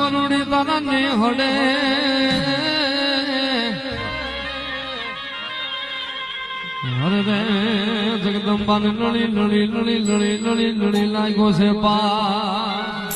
વરુડી તારા ને હડે. હરે રે જગદંબા ને લડી લડી લડી લડી લાગ્યો છે પા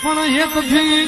પણ હેતથી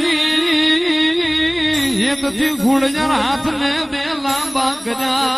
હેતથી ઘોડજાર હાથ ને બે લાંબા કર્યા.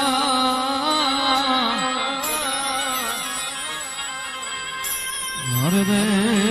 હરદે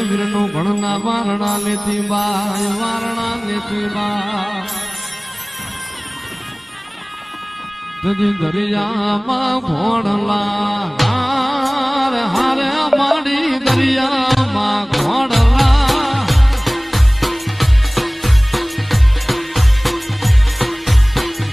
વીરનું ભણના વારણા લેતી બાય, વારણા લેતી બા તજી દરિયામાં ઘોડલા, હાર, હારે માડી દરિયામાં ઘોડલા.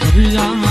દરિયા